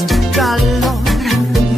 tu calor,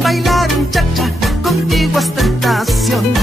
bailar un cha-cha contigo es tentación.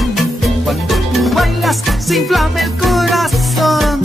Cuando tú bailas se inflama el corazón,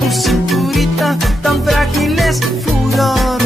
tu cinturita tan frágil es furor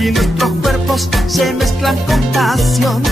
y nuestros cuerpos se mezclan con pasión.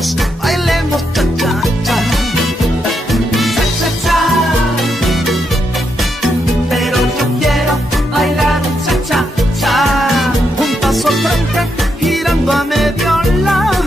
Pegaditos, bailemos cha-cha-cha. Cha-cha-cha. Pero yo quiero bailar un cha-cha-cha, un paso al frente, girando a medio lado,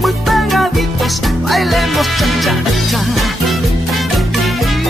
muy pegaditos, bailemos cha-cha-cha.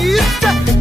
Yeah. Como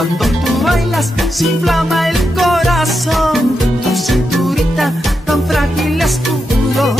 Cuando tú bailas se inflama el corazón. Tu cinturita tan frágil es tu furor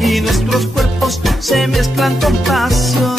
Y nuestros cuerpos se mezclan con pasión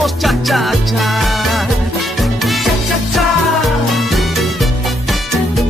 bailemos cha-cha-cha. Cha-cha-cha.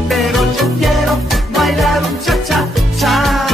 Pero yo quiero bailar un cha-cha-cha.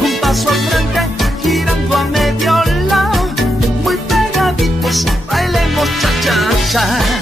Un paso al frente, girando a medio lado. Muy pegaditos, bailemos cha-cha-cha. Yeah.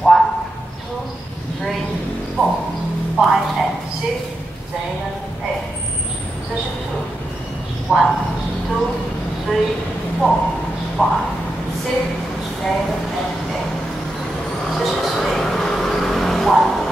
One, two, three, four, five, and six, seven, eight. Session two, one, two, three, four, five, six, seven, and eight. Session three, one,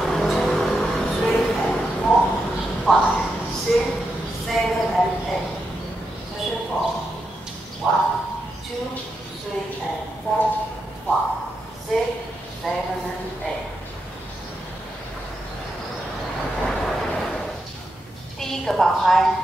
一个绑拍，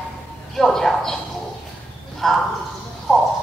右脚起步，旁后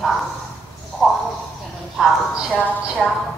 旁跨，旁掐掐